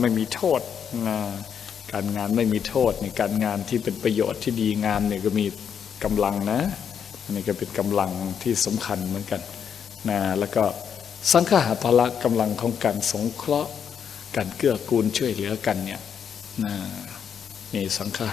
ไม่มีโทษนะการงานไม่มีโทษในการงานที่เป็นประโยชน์ที่ดีงานเนี่ยก็มีกำลังนะอันนี้ก็เป็นกำลังที่สำคัญเหมือนกันนะแล้วก็สังฆาภละกำลังของการสงเคราะห์การเกื้อกูลช่วยเหลือกันเนี่ยนะมีสังฆะ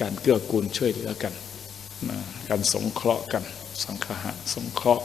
การเกื้อกูลช่วยเหลือกันนะการสงเคราะห์กัน สังฆะสงเคราะห์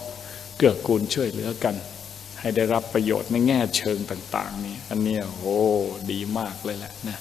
เกื้อกูลช่วยเหลือกัน ให้ได้รับประโยชน์ในแง่เชิงต่าง ๆ นี่อันนี้โอ้ดีมากเลยแหละนะ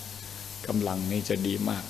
กำลังนี่จะดีมาก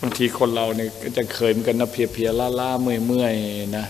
บางทีคนเราเนี่ยก็จะเคยเหมือนกันนะเพียๆล้าๆเมื่อยๆนะ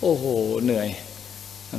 โอ้โหเหนื่อย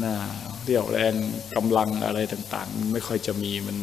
นะเรียวแรงกำลังอะไรต่างๆมันไม่ค่อยจะมีมัน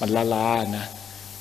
มันล้าๆนะ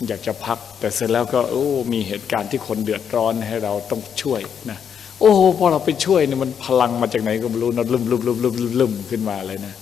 อยากจะพัก แต่เสร็จแล้วก็โอ้มีเหตุการณ์ที่คนเดือดร้อนให้เราต้องช่วยนะ โอ้พอเราไปช่วยเนี่ยมันพลังมาจากไหนก็ไม่รู้นะลุ่มลุ่มลุ่มลุ่มลุ่มลุ่มขึ้นมาเลยนะ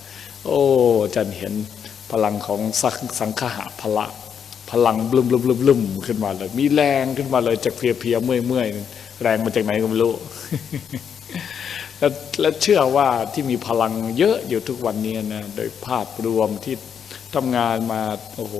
โอ้จารย์เห็นพลังของสังสังขหะพละ พลังลุ่มลุ่มลุ่มลุ่มขึ้นมาเลย มีแรงขึ้นมาเลยจากเพียเพียเมื่อยเมื่อยแรงมาจากไหนก็ไม่รู้แล้วแล้วเชื่อว่าที่มีพลังเยอะอยู่ทุกวันนี้นะโดยภาพรวมที่ทำงานมาโอ้โห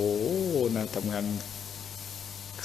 นะทำงาน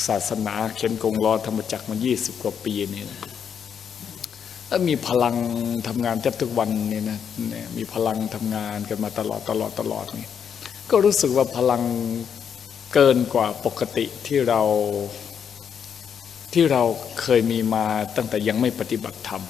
ศาสนาเข็นกงรอธรรมจักรมา20กว่าปีนี่นะ แล้วมีพลังทำงานแทบทุกวันนี่นะเนี่ยมีพลังทำงานกันมาตลอดตลอดตลอดนี่ก็รู้สึกว่าพลังเกินกว่าปกติที่เราที่เราเคยมีมาตั้งแต่ยังไม่ปฏิบัติธรรม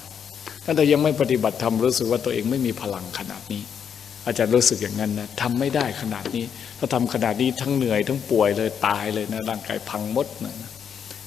ตั้งแต่ยังไม่ปฏิบัติธรรมรู้สึกว่าตัวเองไม่มีพลังขนาดนี้ อาจารย์รู้สึกอย่างนั้นนะทำไม่ได้ขนาดนี้ ถ้าทำขนาดนี้ทั้งเหนื่อยทั้งป่วยเลยตายเลยนะร่างกายพังหมดนะ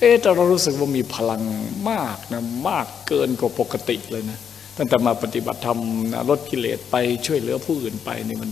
เอ๊ะแต่เรารู้สึกว่ามีพลังมากนะมากเกินกว่าปกติเลยนะตั้งแต่มาปฏิบัติธรรมนะลดกิเลสไปช่วยเหลือผู้อื่นไปนี่มัน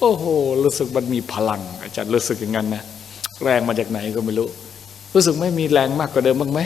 โอ้โห รู้สึกมันมีพลัง อาจารย์รู้สึกอย่างนั้นนะแรงมาจากไหนก็ไม่รู้ รู้สึกไม่มีแรงมากกว่าเดิมบ้างไหม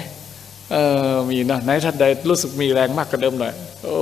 เออมีนะไหนท่านใดรู้สึกมีแรงมากกว่าเดิมหน่อยโอ้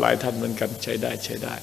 หลายท่านเหมือนกันใช้ได้ใช้ได้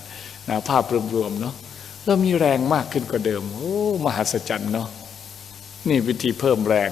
นะภาพรวมๆเนาะแล้วมีแรงมากขึ้นกว่าเดิมโอ้มหัศจรรย์เนาะนี่วิธีเพิ่มแรง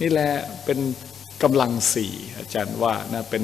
นี่แหละเป็นกำลังสี่อาจารย์ว่านะเป็น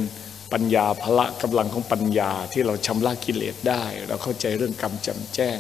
ปัญญาพละกำลังของปัญญาที่เราชำระกิเลสได้ เราเข้าใจเรื่องกรรมจำแจ้ง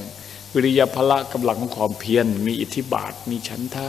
วิริยะพละกำลังของความเพียรมีอิทธิบาทมีฉันทะ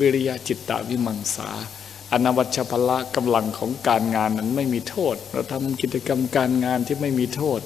วิริยะจิตตวิมังสาอนวัชพละกำลังของการงานนั้นไม่มีโทษ เราทำกิจกรรมการงานที่ไม่มีโทษ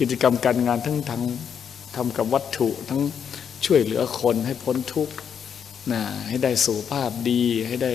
กิจกรรมการงานทั้งทางทำกับวัตถุทั้งช่วยเหลือคนให้พ้นทุกข์ นะให้ได้สุขภาพดี ให้ได้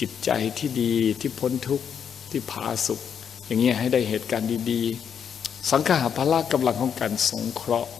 จิตใจที่ดีที่พ้นทุกข์ที่ผาสุข อย่างเงี้ยให้ได้เหตุการณ์ดีๆ สังฆาภละกำลังของการสงเคราะห์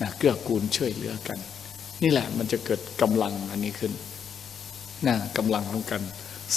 นะเกื้อกูลช่วยเหลือกัน นี่แหละมันจะเกิดกำลังอันนี้ขึ้นนะกำลังของกัน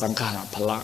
สังฆาภละ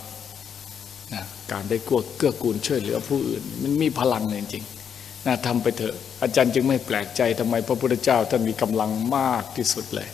นะการได้กลัวเกื้อกูลช่วยเหลือผู้อื่น มันมีพลังจริงๆนะทำไปเถอะ อาจารย์จึงไม่แปลกใจทำไมพระพุทธเจ้าท่านมีกำลังมากที่สุดเลย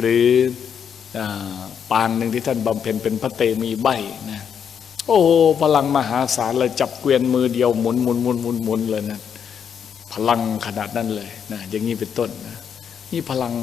หรือปางหนึ่งที่ท่านบำเพ็ญเป็นพระเตมีใบนะโอ้โหพลังมหาศาลเลยจับเกวียนมือเดียวหมุนหมุนหมุนหมุนหมุนเลยนะพลังขนาดนั้นเลยนะอย่างนี้เป็นต้นนะนี่พลัง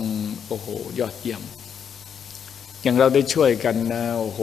โอ้โหยอดเยี่ยม อย่างเราได้ช่วยกันนะโอ้โห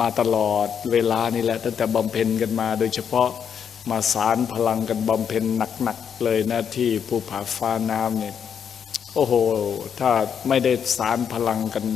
มาตลอดเวลานี่แหละ ตั้งแต่บำเพ็ญกันมา โดยเฉพาะมาสารพลังกันบำเพ็ญหนักๆเลยนะที่ภูผาฟ้าน้ำเนี่ย โอ้โห ถ้าไม่ได้สารพลังกัน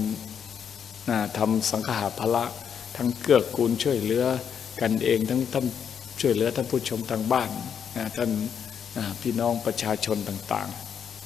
นะทำสังฆาภละ ทั้งเกื้อกูลช่วยเหลือกันเองทั้งท่านช่วยเหลือท่านผู้ชมทางบ้านนะท่านนะพี่น้องประชาชนต่าง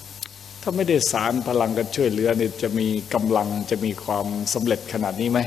ๆ ถ้าไม่ได้สารพลังกันช่วยเหลือเนี่ยจะมีกำลังจะมีความสำเร็จขนาดนี้ไหม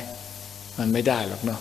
มันไม่ได้หรอกเนาะ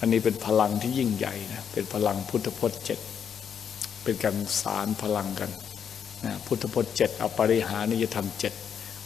อันนี้เป็นพลังที่ยิ่งใหญ่นะเป็นพลังพุทธพจน์เจ็ดเป็นการสารพลังกัน นะพุทธพจน์เจ็ดอปริหานิยธรรมเจ็ด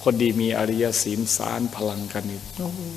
คนดีมีอริยศีลสารพลังกันนี่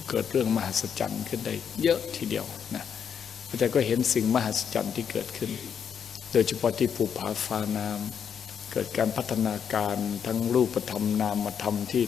เกิดเรื่องมหัศจรรย์ขึ้นได้เยอะทีเดียวนะพระเจ้าก็เห็นสิ่งมหัศจรรย์ที่เกิดขึ้น โดยเฉพาะที่ภูผาฟ้านามเกิดการพัฒนาการทั้งรูปธรรมนามธรรมที่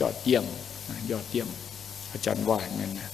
ยอดเยี่ยมยอดเยี่ยม อาจารย์ว่าอย่างนั้นนะ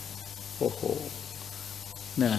โอ้โหน่า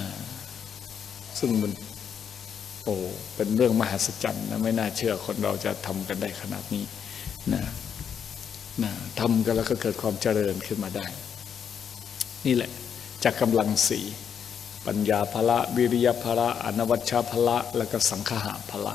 ซึ่งมัน โอ้เป็นเรื่องมหัศจรรย์นะไม่น่าเชื่อคนเราจะทำกันได้ขนาดนี้นะนะทำกันแล้วก็เกิดความเจริญขึ้นมาได้ นี่แหละจากกำลังสีปัญญาภละวิริยภละอนวัชชาภละแล้วก็สังขหาภละ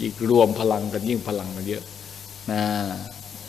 ยิ่งรวมพลังกันยิ่งพลังกันเยอะนะ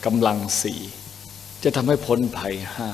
กำลังสีจะทำให้พ้นภัยห้า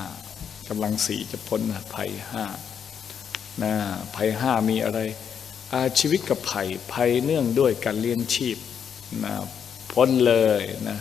กำลังสีจะพ้นภัยห้านะภัยห้ามีอะไร ชีวิตกับภัยภัยเนื่องด้วยการเลี้ยงชีพนะพ้นเลยนะ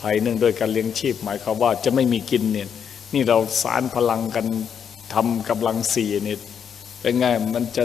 ภัยเนื่องด้วยการเลี้ยงชีพ หมายความว่าจะไม่มีกินเนี่ยนี่เราสารพลังกันทำกำลังสี่เนี่ยเป็นไงมันจะ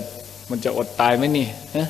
มันจะอดตายไหมนี่ฮะ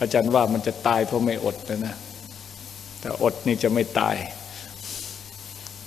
อาจารย์ว่ามันจะตายเพราะไม่อดนะนะแต่อดนี่จะไม่ตาย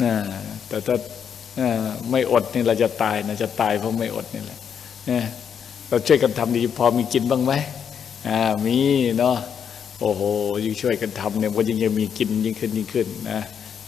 นะแต่ถ้าอ่าไม่อดนี่เราจะตายนะจะตายเพราะไม่อดนี่แหละนะ เราช่วยกันทำดีพอมีกินบ้างไหมอ่ามีเนาะโอ้โหยิ่งช่วยกันทำเนี่ยมันยิ่งจะมีกินยิ่งขึ้นยิ่งขึ้นนะ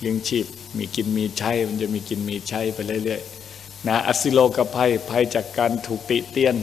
เลี้ยงชีพมีกินมีใช้มันจะมีกินมีใช้ไปเรื่อยๆนะอสิโลกภัยภัยจากการถูกติเตียน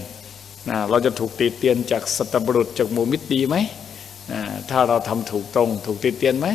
นะเราจะถูกติเตียนจากสัตบุรุษจากหมู่มิตรดีไหมอ่าถ้าเราทำถูกตรง ถูกติเตียนไหม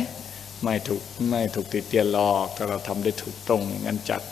ไม่ถูกไม่ถูกติเตียนหรอกถ้าเราทำได้ถูกตรงอย่างนั้นจาก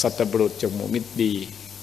สัตบุรุษจากหมู่มิตรดี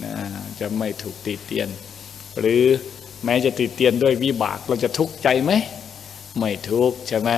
นะจะไม่ถูกติเตียน หรือแม้จะติดเตียนด้วยวิบากเราจะทุกข์ใจไหมไม่ทุกข์ใช่ไหม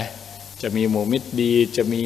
จะมีหมู่มิตรดีจะมี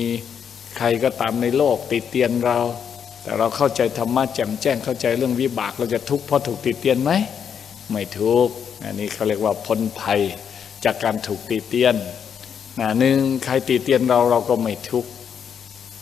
ใครก็ตามในโลกติดเตียนเรา แต่เราเข้าใจธรรมะแจ่มแจ้งเข้าใจเรื่องวิบากเราจะทุกข์เพราะถูกติดเตียนไหมไม่ทุกข์อันนี้เขาเรียกว่าพ้นภัยจากการถูกติดเตียนนะหนึ่งใครติดเตียนเราเราก็ไม่ทุกข์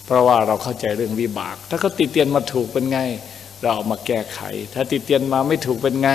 เพราะว่าเราเข้าใจเรื่องวิบาก ถ้าเขาติดเตียนมาถูกเป็นไง เราเอามาแก้ไข ถ้าติดเตียนมาไม่ถูกเป็นไง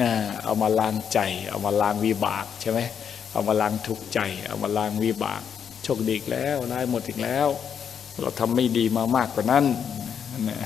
นะเอามาล้างใจ เอามาล้างวิบากใช่ไหมเอามาล้างทุกข์ใจ เอามาล้างวิบากโชคดีอีกแล้วได้หมดอีกแล้ว เราทำไม่ดีมามากกว่านั้นนะ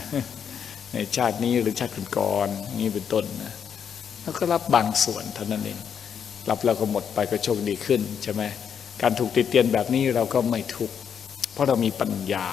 ในชาตินี้หรือชาติก่อนๆนี่เป็นต้นนะแล้วก็รับบางส่วนเท่านั้นเองรับแล้วก็หมดไปก็โชคดีขึ้นใช่ไหมการถูกติดเตียนแบบนี้เราก็ไม่ทุกข์เพราะเรามีปัญญา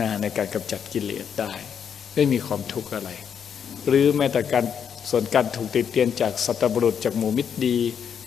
นะในการกำจัดกิเลสได้ ไม่มีความทุกข์อะไร หรือแม้แต่การ ส่วนการถูกติเตียนจากสัตบุรุษจากหมู่มิตรดี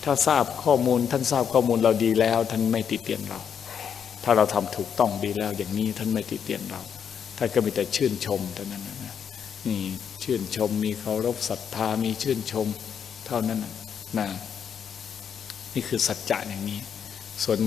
ถ้าทราบข้อมูล ท่านทราบข้อมูลเราดีแล้ว ท่านไม่ติเตียนเรา ถ้าเราทำถูกต้องดีแล้วอย่างนี้ท่านไม่ติเตียนเราท่านก็มีแต่ชื่นชมเท่านั้นนะนี่ชื่นชมมีเคารพศรัทธามีชื่นชม เท่านั้นนะนะนี่คือสัจจะอย่างนี้ ส่วน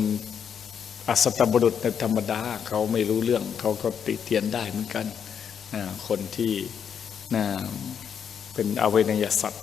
อสัตบุรุษในธรรมดาเขาไม่รู้เรื่องเขาก็ติเตียนได้เหมือนกันนะคนที่นะ เป็นอเวนยสัตว์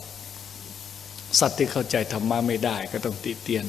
สัตว์ที่เข้าใจธรรมะไม่ได้ ก็ต้องติเตียน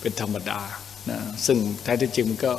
เป็นธรรมดานะซึ่งแท้ที่จริงก็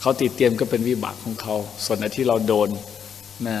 เขาติเตียนก็เป็นวิบากของเขา ส่วนไหนที่เราโดนนะ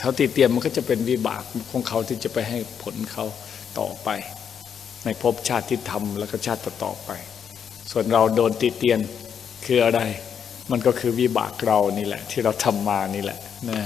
เขาติเตียนมันก็จะเป็นวิบากของเขาที่จะไปให้ผลเขาต่อไป ในภพชาติที่ทำแล้วก็ชาติต่อไป ส่วนเราโดนติเตียนคืออะไร มันก็คือวิบากเรานี่แหละ ที่เราทำมานี่แหละนะ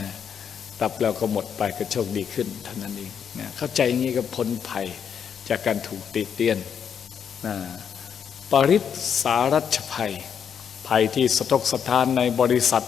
รับแล้วก็หมดไปก็โชคดีขึ้นเท่านั้นเองนะเข้าใจอย่างนี้ก็พ้นภัยจากการถูกติเตียนนะปริสารัชภัย ภัยที่สะทกสะท้านในบริษัท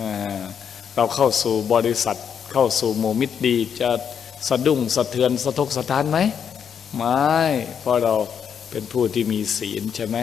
นะเราเข้าสู่บริษัท เข้าสู่หมู่มิตรดี จะสะดุ้งสะเทือนสะทกสะท้านไหมไม่เพราะเราเป็นผู้ที่มีศีลใช่ไหม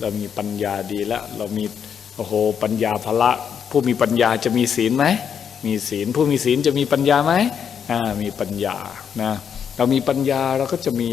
เรามีปัญญาดีแล้ว เรามีโอ้โหปัญญาพละ ผู้มีปัญญาจะมีศีลไหม มีศีล ผู้มีศีลจะมีปัญญาไหมอ่ามีปัญญานะเรามีปัญญาเราก็จะมี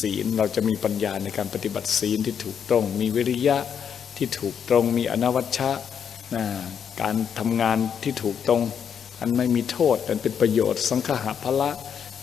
ศีลเราจะมีปัญญาในการปฏิบัติศีลที่ถูกต้องมีวิริยะที่ถูกตรง มีอนวัชชะนะการทำงานที่ถูกตรง อันไม่มีโทษอันเป็นประโยชน์สังฆะพละ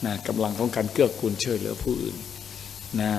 นะกำลังของการเกื้อกูลช่วยเหลือผู้อื่นนะ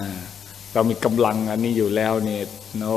เรามีกำลังอันนี้อยู่แล้วเนี่ยโน้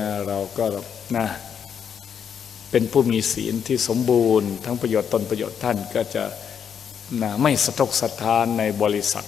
นะเราก็นะ เป็นผู้มีศีลที่สมบูรณ์ ทั้งประโยชน์ตนประโยชน์ท่านก็จะนะไม่สะทกสะทานในบริษัท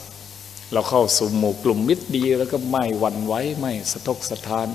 เราเข้าสู่หมู่กลุ่มมิตรดี แล้วก็ไม่หวั่นไหวไม่สะทกสะทาน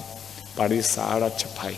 ปริสารัชภัย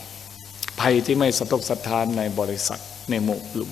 ภัยที่ไม่สะทกสะทานในบริษัทในหมู่กลุ่ม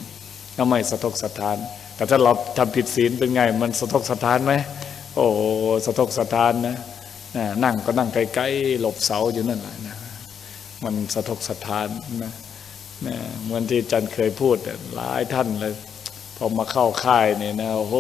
ก็ไม่สะทกสะทาน แต่ถ้าเราทำผิดศีลเป็นไง มันสะทกสะทานไหมโอ้สะทกสะทานนะนั่งก็นั่งไกลๆหลบเสาอยู่นั่นแหละนะมันสะทกสะทานนะ นะเหมือนที่จันเคยพูดหลายท่านเลยพอมาเข้าค่ายเนี่ยนะโอ้โห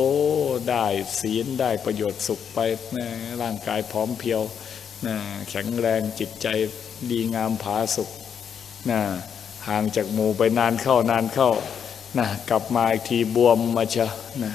ได้ศีลได้ประโยชน์สุขไปนะร่างกายพร้อมเพรียวนะแข็งแรงจิตใจดีงามผาสุขนะห่างจากหมู่ไปนานเข้านานเข้านะกลับมาอีกทีบวมมาเชะนะ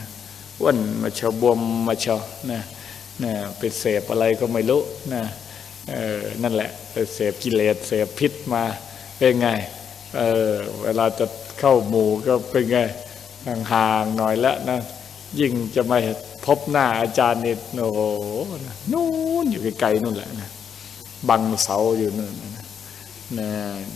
อ้วนมาเชะบวมมาเชอะนะนะไปเสพอะไรก็ไม่รู้นะเออนั่นแหละเสพกิเลสเสพพิษมาเป็นไง เออเวลาจะเข้าหมู่ก็เป็นไงห่างๆหน่อยแล้วนะ ยิ่งจะมาพบหน้าอาจารย์นี่โอ้โหนู่นอยู่ไกลๆนู่นแหละนะบังเสาอยู่นู่นนะนะ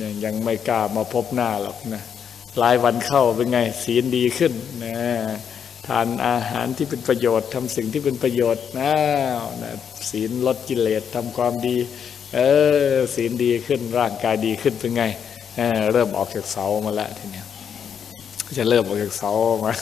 ยังยังไม่กล้ามาพบหน้าหรอกนะหลายวันเข้าเป็นไงศีลดีขึ้นนะทานอาหารที่เป็นประโยชน์ทำสิ่งที่เป็นประโยชน์นะนะศีลลดกิเลสทำความดี เออศีลดีขึ้นร่างกายดีขึ้นเป็นไง เริ่มออกจากเสามาแล้วทีเนี้ยจะเริ่มออกจากเสามา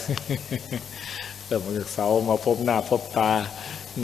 เริ่มออกจากเสามาพบหน้าพบตา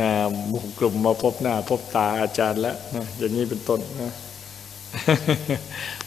นะหมู่กลุ่มมาพบหน้า พบตาอาจารย์แล้วนะอย่างนี้เป็นต้นนะ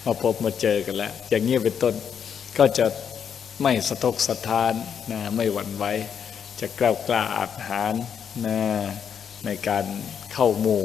มาพบมาเจอกันแล้ว อย่างนี้เป็นต้น ก็จะไม่สะทกสะทานนะไม่หวั่นไหวจะกล้ากล้าอาหารนะในการเข้าหมู่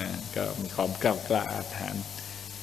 นะก็มีความกล้ากล้าอาหาร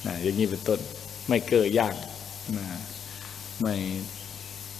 นะอย่างนี้เป็นต้น ไม่เก้อยากนะไม่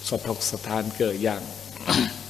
สะทกสะท้านเกิดย่าง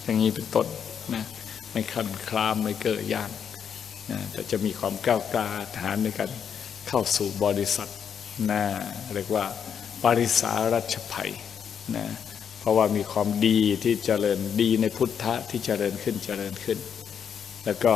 อย่างนี้เป็นต้นนะไม่ขันคลามไม่เกิดย่างนะแต่จะมีความก้าวกล้าฐานในการเข้าสู่บริษัทนะเรียกว่าปริสารัชภัยนะเพราะว่ามีความดีที่เจริญดีในพุทธะที่เจริญขึ้นเจริญขึ้น แล้วก็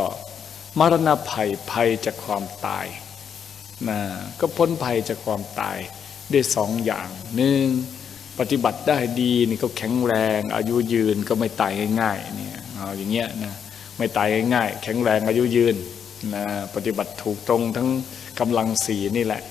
มรณะภัยภัยจากความตายนะก็พ้นภัยจากความตาย ได้สองอย่างหนึ่งปฏิบัติได้ดีนี่ก็แข็งแรง อายุยืนก็ไม่ตายง่ายๆเนี่ยเอาอย่างเงี้ยนะไม่ตายง่ายๆแข็งแรงอายุยืนนะปฏิบัติถูกตรงทั้งกำลังสีนี่แหละ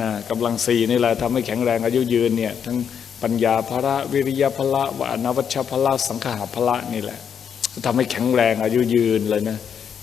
นะกำลังสีนี่แหละทำให้แข็งแรงอายุยืนเนี่ยทั้งปัญญาภละวิริยภละวานวัชภละสังขารภละนี่แหละทำให้แข็งแรงอายุยืนเลยนะ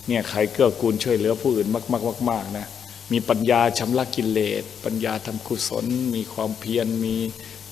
เนี่ยใครเกื้อกูลช่วยเหลือผู้อื่นมากๆๆนะ มีปัญญาชำระกิเลส ปัญญาทำกุศล มีความเพียรมี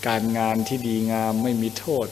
การงานที่ดีงามไม่มีโทษ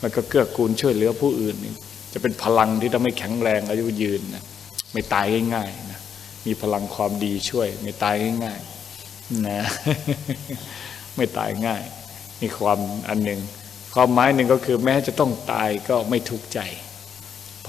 แล้วก็เกื้อกูลช่วยเหลือผู้อื่นนี่จะเป็นพลังที่ทำให้แข็งแรงอายุยืนนะไม่ตายง่ายๆนะมีพลังความดีช่วย ไม่ตายง่ายๆนะไม่ตายง่ายมีความอันหนึ่งความหมายหนึ่งก็คือแม้จะต้องตายก็ไม่ทุกข์ใจ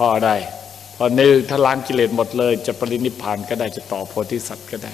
พราะอไรเพราะหนึ่งถ้าล้างกิเลสหมดเลย จะปรินิพานก็ได้จะต่อโพธิสัตว์ก็ได้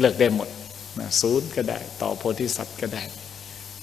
เลิกได้หมดนะศูนย์ก็ได้ ต่อโพธิสัตว์ก็ได้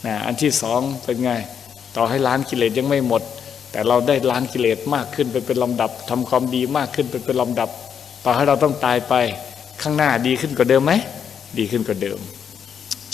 นะอันที่สองเป็นไง ต่อให้ล้านกิเลสยังไม่หมด แต่เราได้ล้านกิเลสมากขึ้นไปเป็นลำดับทำความดีมากขึ้นไปเป็นลำดับ ต่อให้เราต้องตายไปข้างหน้าดีขึ้นกว่าเดิมไหมดีขึ้นกว่าเดิม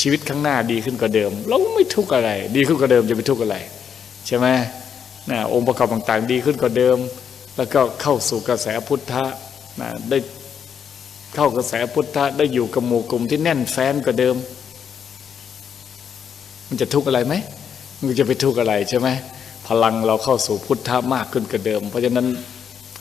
ชีวิตข้างหน้าดีขึ้นกว่าเดิม เราไม่ทุกข์อะไร ดีขึ้นกว่าเดิมจะไปทุกข์อะไร ใช่ไหมนะองค์ประกอบต่างๆ ดีขึ้นกว่าเดิม แล้วก็เข้าสู่กระแสพุทธะนะได้เข้ากระแสพุทธะได้อยู่กับหมู่กลุ่มที่แน่นแฟ้นกว่าเดิม มันจะทุกข์อะไรไหมมันจะไปทุกข์อะไรใช่ไหมพลังเราเข้าสู่พุทธะมากขึ้นกว่าเดิม เพราะฉะนั้น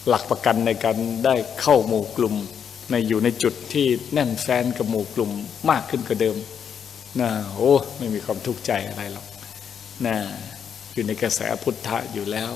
หลักประกันในการได้เข้าหมู่กลุ่มในอยู่ในจุดที่แน่นแฟนกับหมู่กลุ่มมากขึ้นกว่าเดิมนะโอ้ไม่มีความทุกข์ใจอะไรหรอกนะอยู่ในกระแสพุทธะอยู่แล้ว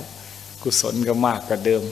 กุศลก็มากกว่าเดิม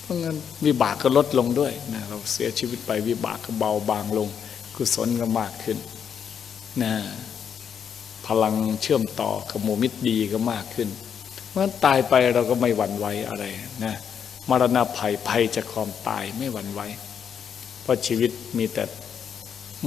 เพราะงั้นวิบากก็ลดลงด้วยนะเราเสียชีวิตไปวิบากก็เบาบางลง กุศลก็มากขึ้นนะพลังเชื่อมต่อกับหมู่มิตรดีก็มากขึ้น เพราะฉะนั้นตายไปเราก็ไม่หวั่นไหวอะไรนะมรณะภัยภัยจากความตายไม่หวั่นไหวเพราะชีวิตมีแต่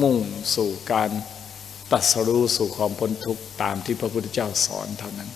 มุ่งสู่การตรัสรู้สู่ความพ้นทุกข์ตามที่พระพุทธเจ้าสอนเท่านั้น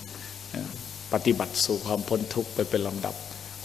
ปฏิบัติสู่ความพ้นทุกข์ไปเป็นลำดับ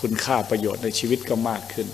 คุณค่าประโยชน์ในชีวิตก็มากขึ้น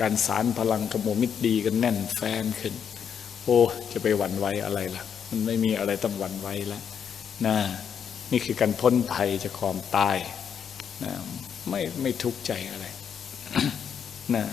การสารพลังกระโมมิตรดีกันแน่นแฟนขึ้น โอ้จะไปหวั่นไหวอะไรล่ะ มันไม่มีอะไรต้องหวั่นไหวแล้วนะนี่คือการพ้นภัยจากความตายนะไม่ไม่ทุกข์ใจอะไรนะ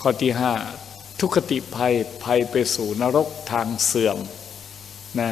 ข้อที่ห้าทุกขติภัยภัยไปสู่นรกทางเสื่อมนะ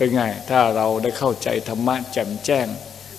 เป็นไง ถ้าเราได้เข้าใจธรรมะแจ่มแจ้ง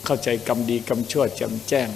เข้าใจกรรมดีกรรมชั่วแจ่มแจ้ง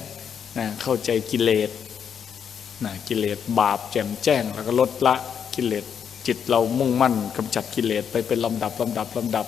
นะเข้าใจกิเลสนะกิเลสบาปแจ่มแจ้ง แล้วก็ลดละกิเลสจิตเรามุ่งมั่นกำจัดกิเลสไปเป็นลำดับลำดับลำดับ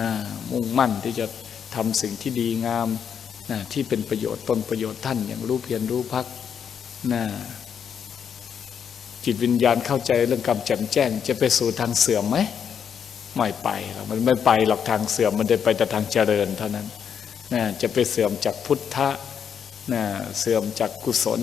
นะมุ่งมั่นที่จะทำสิ่งที่ดีงามนะที่เป็นประโยชน์ตนประโยชน์ท่านอย่างรู้เพียรรู้พักนะจิตวิญญาณเข้าใจเรื่องกรรมแจ่มแจ้ง จะไปสู่ทางเสื่อมไหม ไม่ไปหรอกมันไม่ไปหรอกทางเสื่อมมันได้ไปแต่ทางเจริญเท่านั้นนะจะไปเสื่อมจากพุทธะนะเสื่อมจากกุศล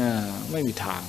นะไม่มีทาง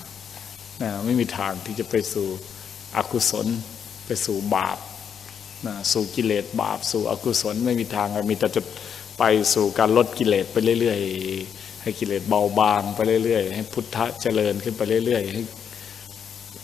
นะไม่มีทางที่จะไปสู่อกุศล ไปสู่บาปนะสู่กิเลสบาป สู่อกุศลไม่มีทางมีแต่จะไปสู่การลดกิเลสไปเรื่อยๆ ให้กิเลสเบาบางไปเรื่อยๆ ให้พุทธะเจริญขึ้นไปเรื่อยๆให้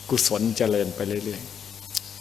กุศลเจริญไปเรื่อยๆ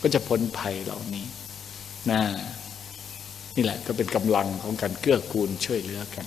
ก็จะพ้นภัยเหล่านี้นะนี่แหละก็เป็นกำลังของการเกื้อกูลช่วยเหลือกัน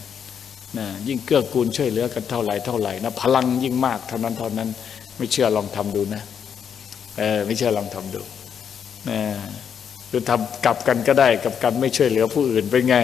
นะยิ่งเกื้อกูลช่วยเหลือกันเท่าไหร่เท่าไหร่นะพลังยิ่งมากเท่านั้นเท่านั้น ไม่เชื่อลองทำดูนะเออไม่เชื่อลองทำดูนะหรือทำกลับกันก็ได้กับการไม่ช่วยเหลือผู้อื่นเป็นไง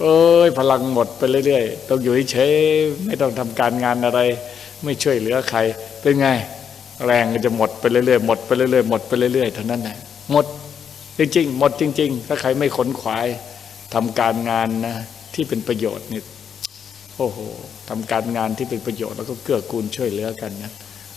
เอ้ยพลังหมดไปเรื่อยๆต้องอยู่เฉยไม่ต้องทำการงานอะไร ไม่ช่วยเหลือใครเป็นไง แรงก็จะหมดไปเรื่อยๆหมดไปเรื่อยๆหมดไปเรื่อยๆเท่านั้นแหละหมดจริงๆ หมดจริง ๆ ถ้าใครไม่ขนขวายทำการงานนะที่เป็นประโยชน์นี่โอ้โหทำการงานที่เป็นประโยชน์แล้วก็เกื้อกูลช่วยเหลือกันนะ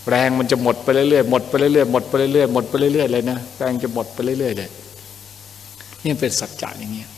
แรงมันจะหมดไปเรื่อยๆหมดไปเรื่อยๆหมดไปเรื่อยๆหมดไปเรื่อยๆเลยนะแรงจะหมดไปเรื่อยๆเลยนี่เป็นสัจจะอย่างเงี้ย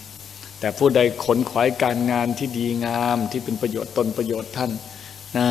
แต่ผู้ใดขนขวายการงานที่ดีงามที่เป็นประโยชน์ตนประโยชน์ท่านนะ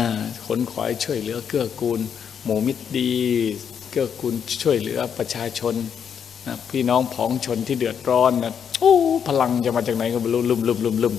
ขนขวายช่วยเหลือเกื้อกูล หมู่มิตรดีเกื้อกูลช่วยเหลือประชาชนนะพี่น้องผองชนที่เดือดร้อนนะโอ้พลังจะมาจากไหนก็ไม่รู้ลืมลืมลืมลืม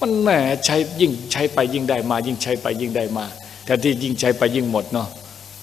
มันแหมใช้ยิ่งใช้ไปยิ่งได้มา ยิ่งใช้ไปยิ่งได้มา แต่ที่ยิ่งใช้ไปยิ่งหมดเนาะ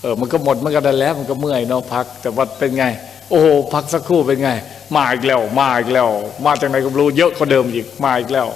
เออมันก็หมดมันก็ได้แล้วมันก็เมื่อยเนาะพักแต่ว่าเป็นไง โอ้โหพักสักครู่เป็นไง มาอีกแล้วมาอีกแล้ว มาจากไหนก็ไม่รู้เยอะกว่าเดิมอีกมาอีกแล้ว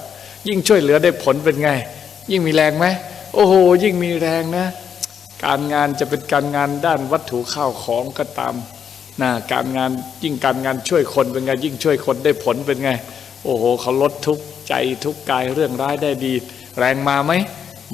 ยิ่งช่วยเหลือได้ผลเป็นไง ยิ่งมีแรงไหมโอ้โหยิ่งมีแรงนะ การงานจะเป็นการงานด้านวัตถุข้าวของก็ตามนะการงานยิ่งการงานช่วยคนเป็นไงยิ่งช่วยคนได้ผลเป็นไง โอ้โหเขาลดทุกใจทุกกายเรื่องร้ายได้ดี แรงมาไหม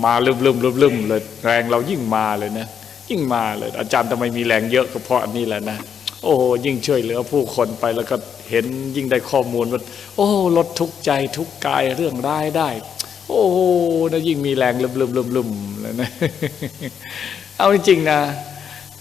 มาลืมลืมลืมลืมเลยแรงเรายิ่งมาเลยนะยิ่งมาเลย อาจารย์ทำไมมีแรงเยอะก็เพราะอันนี้แหละนะโอ้โหยิ่งช่วยเหลือผู้คนไปแล้วก็เห็นยิ่งได้ข้อมูลว่าโอ้ลดทุกใจทุกกายเรื่องร้ายได้ โอ้โหนะยิ่งมีแรงลืมลืมลืมลืมเลยนะเอาจริงๆนะ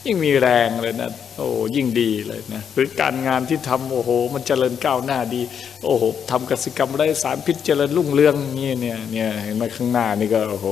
ยิ่งมีแรงเลยนะโอ้ยิ่งดีเลยนะหรือการงานที่ทำโอ้โห มันเจริญก้าวหน้าดี โอ้โหทำกสิกรรมไร้สารพิษเจริญรุ่งเรืองนี่เนี่ยเนี่ยเห็นไหมข้างหน้านี่ก็โอ้โห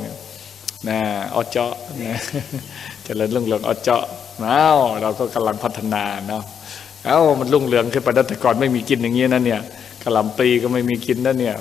เนี่ยนะอเจาะนะเจริญรุ่งเรืองอเจาะเอ้าเราก็กำลังพัฒนาเนาะเอ้ามันรุ่งเรืองขึ้นไปแล้วแต่ก่อนไม่มีกินอย่างนี้นะเนี่ย กะหล่ำปลีก็ไม่มีกินนะเนี่ย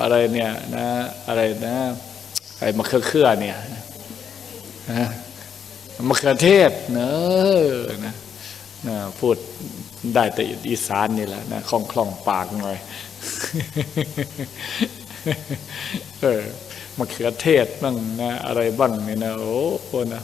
อะไรเนี่ยนะอะไรนะไอ้มะเขือเขือเนี่ยนะมะเขือเทศเนอะนะนะพูดได้แต่อีสานนี่แหละนะคล่องคล่องปากหน่อยเออมะเขือเทศบ้างนะอะไรบ้างเนี่ยนะโอ้โหนะ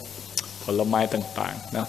ผลไม้ต่าง ๆ นะ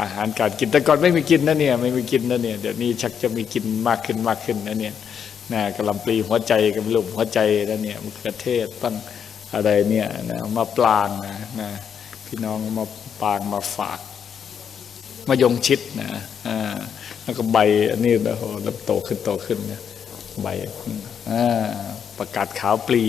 อาหารการกินแต่ก่อนไม่มีกินนะเนี่ยไม่มีกินนะเนี่ยเดี๋ยวนี้ชักจะมีกินมากขึ้นมากขึ้นนะเนี่ยนะกระลำปลีหัวใจกับลูกหัวใจนะเนี่ยมะเขือเทศบ้างอะไรเนี่ยนะมาปลางนะนะพี่น้องมาปลางมาฝากมายงชิดนะอ่าแล้วก็ใบอันนี้นะโหแล้วโตขึ้นโตขึ้นนะใบอ่าประกาศขาวปลี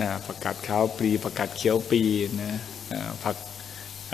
นะประกาศขาวปลีประกาศเขียวปลีนะอ่าผัก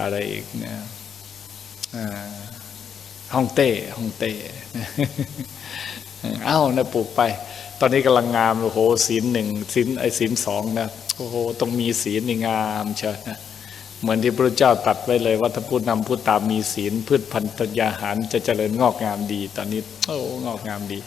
อะไรอีกนะอ่า ฮ่องเต้ฮ่องเต้เอ้านะปลูกไป ตอนนี้กำลังงามโอ้โหศีลหนึ่งศีลไอ้ศีลสองนะโอ้โหต้องมีศีลนี่งามเชียวนะเหมือนที่พระเจ้าตัดไว้เลยว่าถ้าผู้นำผู้ตามมีศีล พืชพันธุ์ยาหารจะเจริญงอกงามดี ตอนนี้โอ้งอกงามดี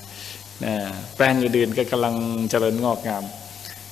นะแปลงอื่นๆก็กำลังเจริญงอกงาม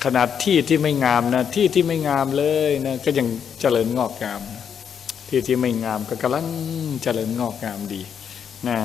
ขนาดที่ที่ไม่งามนะที่ที่ไม่งามเลยนะก็ยังเจริญงอกงามนะ ที่ที่ไม่งามก็กำลังเจริญงอกงามดีนะ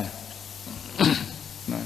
นะ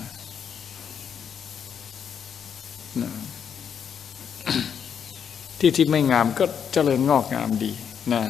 นะที่ที่ไม่งามก็เจริญงอกงามดีนะ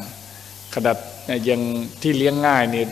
ขนาดยังที่เลี้ยงง่ายเนี่ย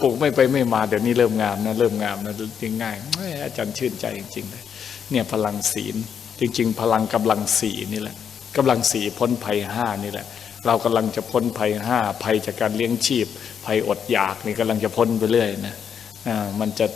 ปลูกไม่ไปไม่มาเดี๋ยวนี้เริ่มงามนะเริ่มงามนะเลี้ยงง่ายอาจารย์ชื่นใจจริงๆเลยเนี่ยพลังศีล จริง ๆ พลังกำลังสีนี่แหละกำลังสีพ้นภัยห้านี่แหละ เรากำลังจะพ้นภัยห้าภัยจากการเลี้ยงชีพ ภัยอดอยากนี่กำลังจะพ้นไปเรื่อยนะมันจะ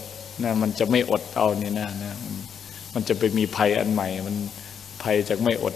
นะมันจะไม่อดเอาเนี่ยนะนะมันจะไปมีภัยอันใหม่ มันภัยจากไม่อด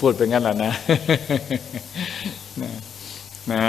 พูดไปงั้นแหละนะนะนะ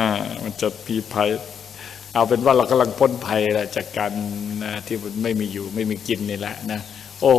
มันจะมีภัย เอาเป็นว่าเรากำลังพ้นภัยแหละจากการนะที่มันไม่มีอยู่ไม่มีกินนี่แหละนะโอ้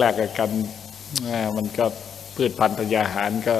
แรกๆกับกันมันก็ พืชพันธุ์ธัญญาหารก็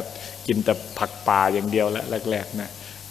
กินแต่ผักป่าอย่างเดียวแหละแรกๆนะ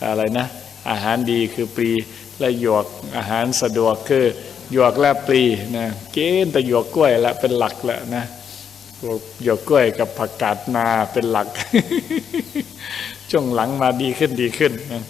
อะไรนะ อาหารดีคือปลีและหยวกอาหารสะดวกคือหยวกและปลีนะเกณฑ์แต่หยวกกล้วยละเป็นหลักแหละนะหยวกกล้วยกับผักกาดนาเป็นหลัก ช่วงหลังมาดีขึ้นดีขึ้นนะ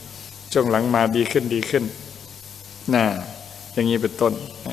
ช่วงหลังมาดีขึ้นดีขึ้นนะอย่างนี้เป็นต้นนะ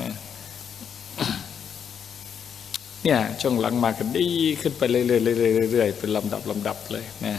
เนี่ยช่วงหลังมากันดีขึ้นไปเรื่อยๆเรื่อยๆเป็นลำดับลำดับเลยนะ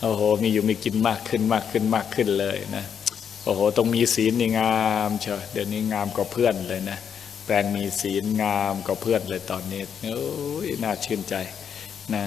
โอ้โหมีอยู่มีกินมากขึ้นมากขึ้นมากขึ้นเลยนะโอ้โหต้องมีศีลนี่งามเชียวเดี๋ยวนี้งามกว่าเพื่อนเลยนะแปลงมีศีลงามกว่าเพื่อนเลยตอนนี้โอ้ยน่าชื่นใจนะ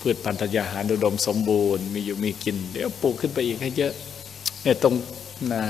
พืชพันธุ์ธัญญาหารอุดมสมบูรณ์มีอยู่มีกิน เดี๋ยวปลูกขึ้นไปอีกให้เยอะเนี่ยตรงนะ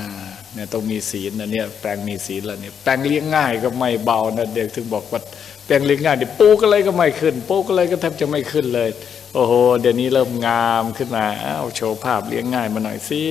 เนี่ยต้องมีศีลนะเนี่ยแปลงมีศีลแล้วเนี่ยแปลงเลี้ยงง่ายก็ไม่เบานะเด็กถึงบอกว่า แปลงเลี้ยงง่ายเดี๋ยวปลูกอะไรก็ไม่ขึ้นปลูกอะไรก็แทบจะไม่ขึ้นเลย โอ้โห เดี๋ยวนี้เริ่มงามขึ้นมาอ้าวโชว์ภาพเลี้ยงง่ายมาหน่อยสิ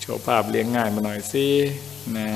โชว์ภาพเลี้ยงง่ายมาหน่อยสินะ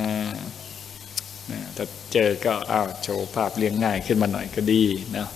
นะถ้าเจอก็อ้าวโชว์ภาพเลี้ยงง่ายขึ้นมาหน่อยก็ดีนะ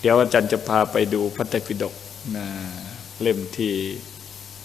เดี๋ยวอาจารย์จะพาไปดูพระไตรปิฎกนะเล่มที่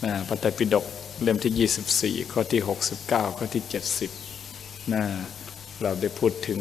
นะพระไตรปิฎกเล่มที่ 24 ข้อที่ 69 ข้อที่ 70นะเราได้พูดถึง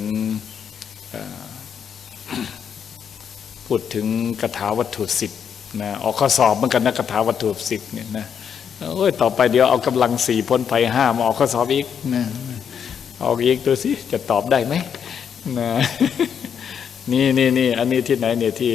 อ่อ พูดถึงคาถาวัตถุสิบนะออกข้อสอบเหมือนกันนะคาถาวัตถุสิบเนี่ยนะโอ้ยต่อไปเดี๋ยวเอากำลังสี่พ้นภัยห้ามาออกข้อสอบอีกนะเอาอีกดูสิจะตอบได้ไหมนะนี่นี่นี่อันนี้ที่ไหนเนี่ยที่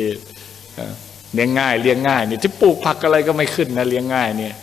เลี้ยงง่ายเลี้ยงง่ายเนี่ยที่ปลูกผักอะไรก็ไม่ขึ้นนะเลี้ยงง่ายเนี่ย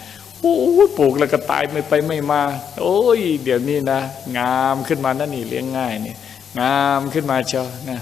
โอ้ปลูกแล้วก็ตายไม่ไปไม่มา โอ้ย เดี๋ยวนี้นะ งามขึ้นมานะนี่เลี้ยงง่ายเนี่ยงามขึ้นมาเชียวนะ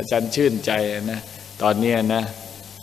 อาจารย์ชื่นใจนะตอนเนี้นะ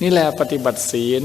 นี่แหละปฏิบัติศีล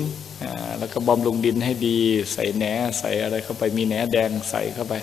แล้วก็บำรุงดินให้ดี ใส่แหนใส่อะไรเข้าไปมีแหนแดงใส่เข้าไป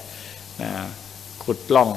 นะขุดร่อง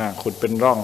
นะขุดเป็นร่อง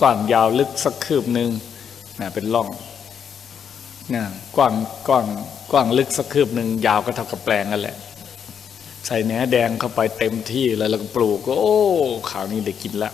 กว้างยาวลึกสักคืบหนึ่งนะเป็นร่องนะกว้างกว้างกว้างลึกสักคืบหนึ่งยาวก็เท่ากับแปลงนั่นแหละ ใส่แหนแดงเข้าไปเต็มที่แล้วแล้วก็ปลูกก็โอ้ข่าวนี้ได้กินละ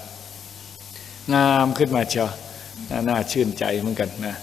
งามขึ้นมาเชียว น่าน่าชื่นใจเหมือนกันนะ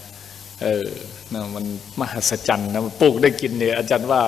เออนะมันมหัศจรรย์นะมันปลูกได้กินเนี่ยอาจารย์ว่า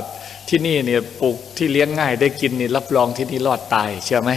ที่นี่เนี่ยปลูกที่เลี้ยงง่ายได้กินนี่รับรองที่นี่รอดตายเชื่อไหม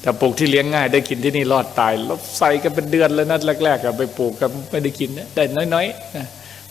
แต่ปลูกที่เลี้ยงง่ายได้กินที่นี่รอดตายแล้วใส่กันเป็นเดือนเลยนะแรกๆอะไปปลูกกันไม่ได้กินนะได้น้อยๆนะ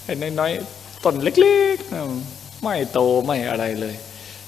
ได้น้อยๆต้นเล็กๆไม่โตไม่อะไรเลย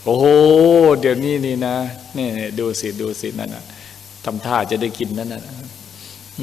โอ้โหเดี๋ยวนี้นี่นะนี่ดูสิดูสินั่นนะทำท่าจะได้กินนั่นนะ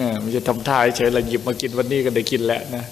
นะมันจะทำท่าเฉยๆเราหยิบมากินวันนี้ก็ได้กินแล้วนะ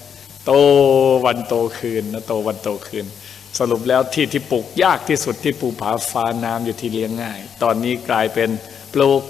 โตวันโตคืนนะโตวันโตคืน สรุปแล้วที่ที่ปลูกยากที่สุดที่ปูผาฟ้าน้ำอยู่ที่เลี้ยงง่าย ตอนนี้กลายเป็นปลูก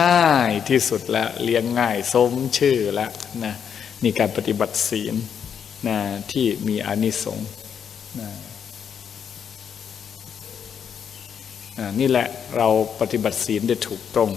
ง่ายที่สุดแล้วเลี้ยงง่ายสมชื่อแล้วนะนี่การปฏิบัติศีลนะที่มีอนิสงส์นะนี่แหละเราปฏิบัติศีลได้ถูกตรง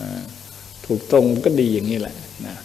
นะ ถูกตรงก็ดีอย่างนี้แหละนะ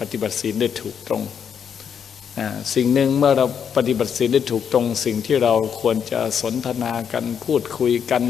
ปฏิบัติศีลได้ถูกตรงอ่าสิ่งหนึ่งเมื่อเราปฏิบัติศีลได้ถูกตรง สิ่งที่เราควรจะสนทนากันพูดคุยกัน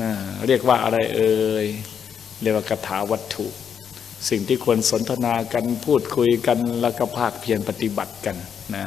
นะเรียกว่าอะไรเอ่ยเรียกว่ากถาวัตถุ สิ่งที่ควรสนทนากันพูดคุยกันแล้วก็ภาคเพียรปฏิบัติกันนะ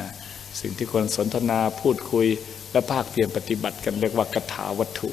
สิ่งที่ควรสนทนาพูดคุยและภาคเพียรปฏิบัติกัน เรียกว่ากถาวัตถุ